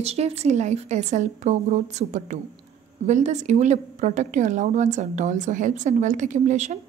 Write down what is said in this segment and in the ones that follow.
HDFC Life SL Pro Growth Super 2. Will this ULIP protect your loved ones and also helps in wealth accumulation?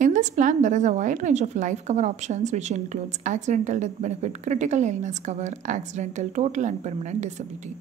In this plan, there is a wide range of life cover options which includes accidental death benefit, critical illness cover, accidental total and permanent disability.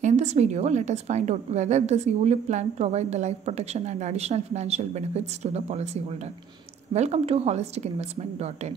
In this video, let us find out whether this ULIP plan provides the life protection and additional financial benefits to the policyholder. Welcome to holisticinvestment.in.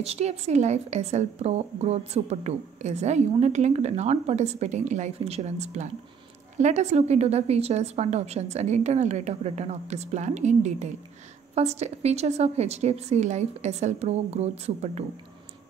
HDFC Life SL Pro Growth Super 2 is a unit linked non participating life insurance plan. Let us look into the features, fund options, and internal rate of return of this plan in detail. First, features of HDFC Life SL Pro Growth Super 2.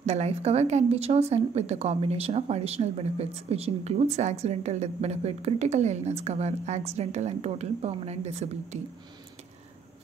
The life cover can be chosen with a combination of additional benefits, which includes accidental death benefit, critical illness cover, accidental and total permanent disability.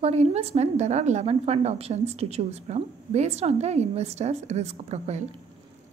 For investment, there are 11 fund options to choose from based on the investor's risk profile.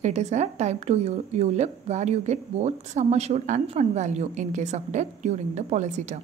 It is a type 2 ULIP where you get both sum assured and fund value in case of death during the policy term.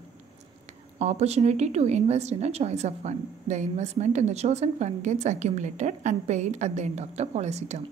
Opportunity to invest in a choice of fund. The investment in the chosen fund gets accumulated and paid at the end of the policy term.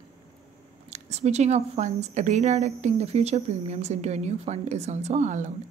Switching of funds, redirecting the future premiums into a new fund is also allowed.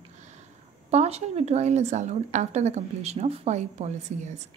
Partial withdrawal is allowed after the completion of 5 policy years.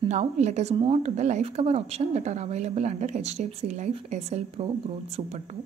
Now let us move on to the life cover option that are available under HDFC Life SL Pro Growth Super 2.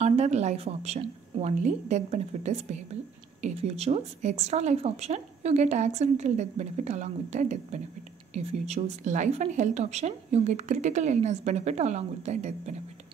Under life option, only death benefit is payable. If you choose extra life option, you get accidental death benefit along with the death benefit. If you choose life and health option, you get critical illness benefit along with the death benefit.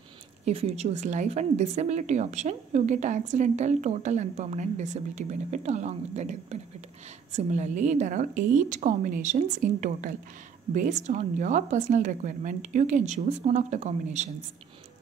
If you choose life and disability option, you get accidental, total and permanent disability benefit along with the death benefit. Similarly, there are 8 combinations in total. Based on your personal requirement, you can choose one of the combinations.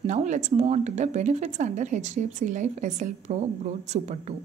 Now let's move on to the benefits under HDFC Life SL Pro Growth Super 2.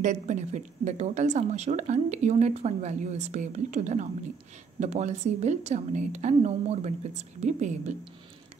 Death benefit. The total sum assured and unit fund value is payable to the nominee. The policy will terminate and no more benefits will be payable.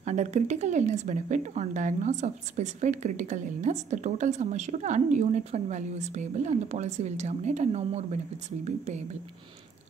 Under critical illness benefit, on diagnosis of specified critical illness, the total sum assured and unit fund value is payable and the policy will terminate and no more benefits will be payable.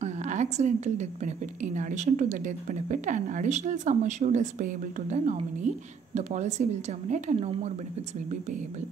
Uh, accidental death benefit. In addition to the death benefit, an additional sum assured is payable to the nominee. The policy will terminate and no more benefits will be payable.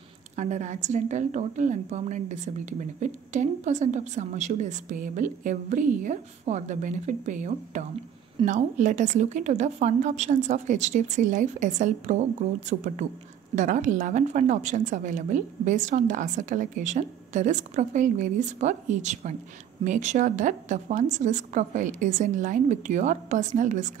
Under accidental, total and permanent disability benefit, 10% of sum assured is payable every year for the benefit payout term. Now let us look into the fund options of HDFC Life SL Pro Growth Super 2. There are 11 fund options available based on the asset allocation. The risk profile varies for each fund. Make sure that the fund's risk profile is in line with your personal risk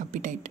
appetite.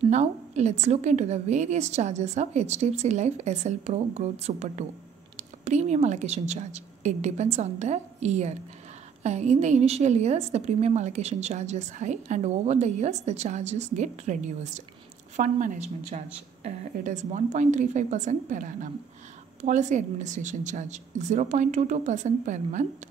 Now let's look into the various charges of HDFC Life SL Pro Growth Super 2. Premium allocation charge. It depends on the year. Uh, in the initial years, the premium allocation charge is high, and over the years, the charges get reduced. Fund management charge uh, it is 1.35% per annum. Policy administration charge 0.22% per month.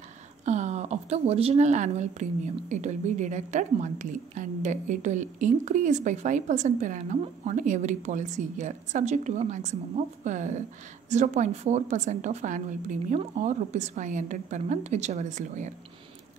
Uh, of the original annual premium it will be deducted monthly and it will increase by 5% per annum on every policy year subject to a maximum of 0.4% of annual premium or rupees 500 per month whichever is lower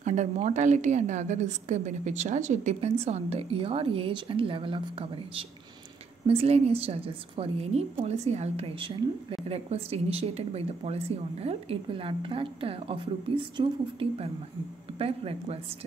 under mortality and other risk benefit charge, it depends on the your age and level of coverage. Miscellaneous charges for any policy alteration request initiated by the policy owner, it will attract uh, of rupees 250 per month per request.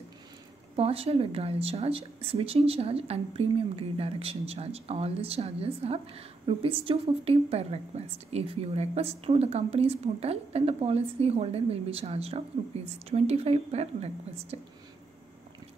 Partial withdrawal charge, switching charge, and premium redirection charge. All these charges are rupees 250 per request. If you request through the company's portal, then the policy holder will be charged of rupees 25 per request.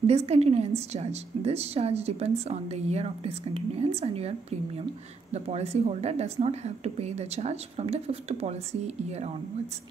Discontinuance charge. This charge depends on the year of discontinuance and your premium. The policy holder does not have to pay the charge from the fifth policy year onwards.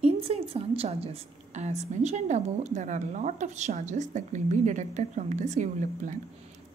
Insights on charges. As mentioned above, there are a lot of charges that will be deducted from this ULIP plan.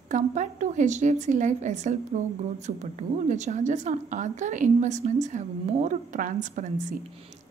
Compared to HDFC Life SL Pro Growth Super 2, the charges on other investments have more transparency.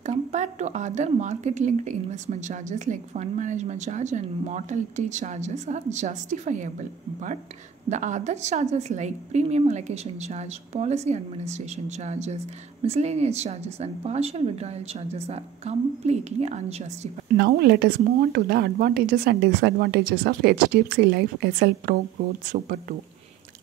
Compared to other market linked investment charges like fund management charge and mortality charges are justifiable, but the other charges like premium allocation charge, policy administration charges, miscellaneous charges, and partial withdrawal charges are completely unjustified. Now, let us move on to the advantages and disadvantages of HDFC Life SL Pro Growth Super 2.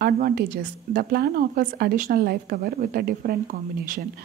Advantages The plan offers additional life cover with a different combination.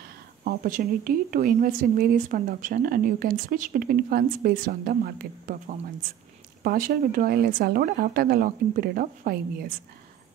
Opportunity to invest in various fund options and you can switch between funds based on the market performance. Partial withdrawal is allowed after the lock in period of 5 years.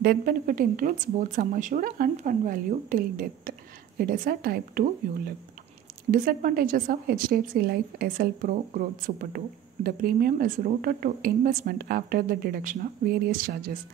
Death benefit includes both sum assured and fund value till death. It is a type 2 ULIP. Disadvantages of HDFC Life SL Pro Growth Super 2. The premium is routed to investment after the deduction of various charges.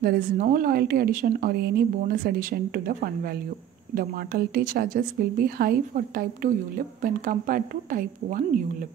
There is no loyalty addition or any bonus addition to the fund value. The mortality charges will be high for type 2 ULIP when compared to type 1 ULIP.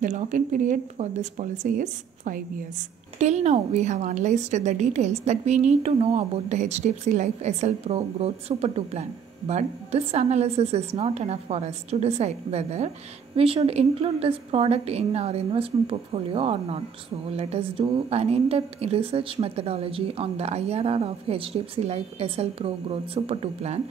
The lock-in period for this policy is 5 years. Till now, we have analyzed the details that we need to know about the HDFC Life SL Pro Growth Super 2 plan. But this analysis is not enough for us to decide whether we should include this product in our investment portfolio or not. So let us do an in-depth research methodology on the IRR of HDFC Life SL Pro Growth Super 2 plan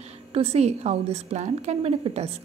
to see how this plan can benefit us.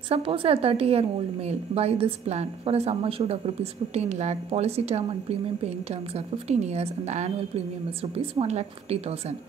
Suppose a 30 year old male buy this plan for a sum assured of rupees 15 lakh, policy term and premium paying terms are 15 years and the annual premium is rupees 1 lakh 50,000.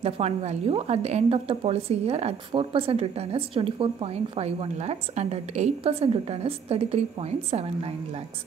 The fund value at the end of the policy year at 4% return is 24.51 lakhs and at 8% return is 33.79 lakhs.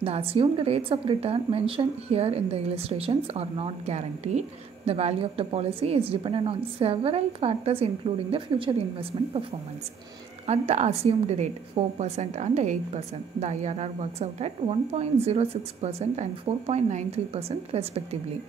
The assumed rates of return mentioned here in the illustrations are not guaranteed. The value of the policy is dependent on several factors including the future investment performance. At the assumed rate 4% and 8%, the IRR works out at 1.06% and 4.93% respectively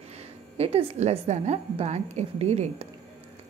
it is less than a bank FD rate.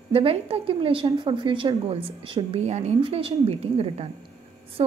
The wealth accumulation for future goals should be an inflation beating return. So,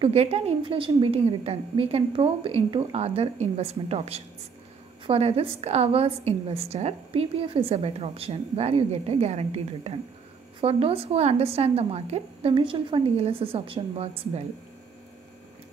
to get an inflation beating return, we can probe into other investment options. For a risk averse investor, PPF is a better option where you get a guaranteed return. For those who understand the market, the mutual fund ELSS option works well.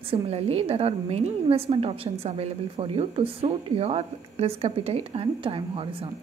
Similarly, there are many investment options available for you to suit your risk appetite and time horizon.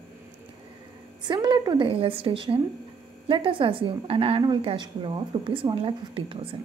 Similar to the illustration, let us assume an annual cash flow of rupees 1,50,000.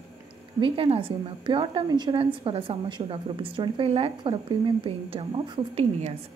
We can assume a pure term insurance for a sum assured of rupees 25 lakh for a premium paying term of 15 years.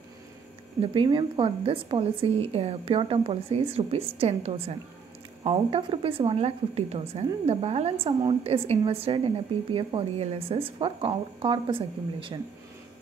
The premium for this policy, uh, pure term policy is rupees 10,000. Out of rupees 1,50,000, the balance amount is invested in a PPF or ELSS for corpus accumulation.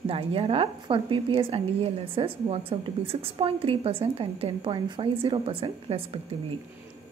The IRR for PPF and ELSS works out to be 6.3% and 10.50% respectively.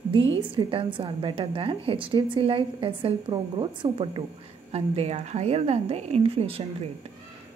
These returns are better than HDFC Life SL Pro Growth Super 2 and they are higher than the inflation rate.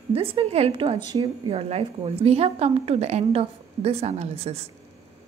This will help to achieve your life goals. We have come to the end of this analysis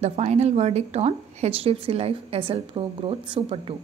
the final verdict on HDFC Life SL Pro Growth Super 2.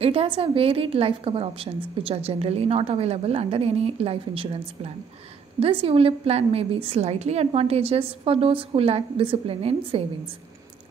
It has a varied life cover options which are generally not available under any life insurance plan. This ULIP plan may be slightly advantageous for those who lack discipline in savings.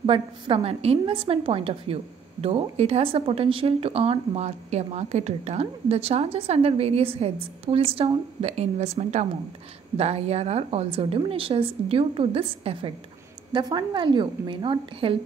But from an investment point of view, though it has the potential to earn mar- a market return, the charges under various heads pulls down the investment amount. The IRR also diminishes due to this effect. The fund value may not help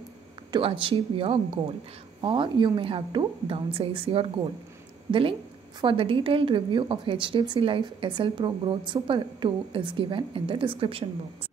to achieve your goal or you may have to downsize your goal. The link for the detailed review of HDFC Life SL Pro Growth Super 2 is given in the description box.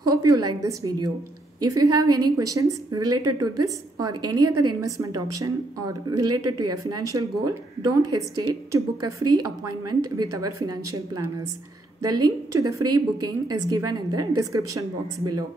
Hope you like this video. If you have any questions related to this or any other investment option or related to your financial goal, don't hesitate to book a free appointment with our financial planners. The link to the free booking is given in the description box below.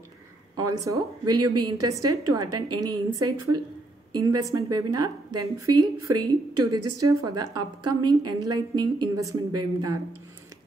Also, will you be interested to attend any insightful investment webinar? Then feel free to register for the upcoming Enlightening Investment Webinar.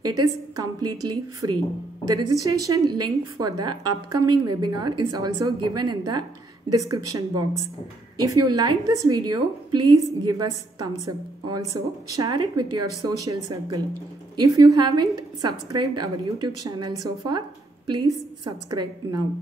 It is completely free. The registration link for the upcoming webinar is also given in the description box. If you like this video, please give us thumbs up. Also, share it with your social circle. If you haven't subscribed our YouTube channel so far, please subscribe now.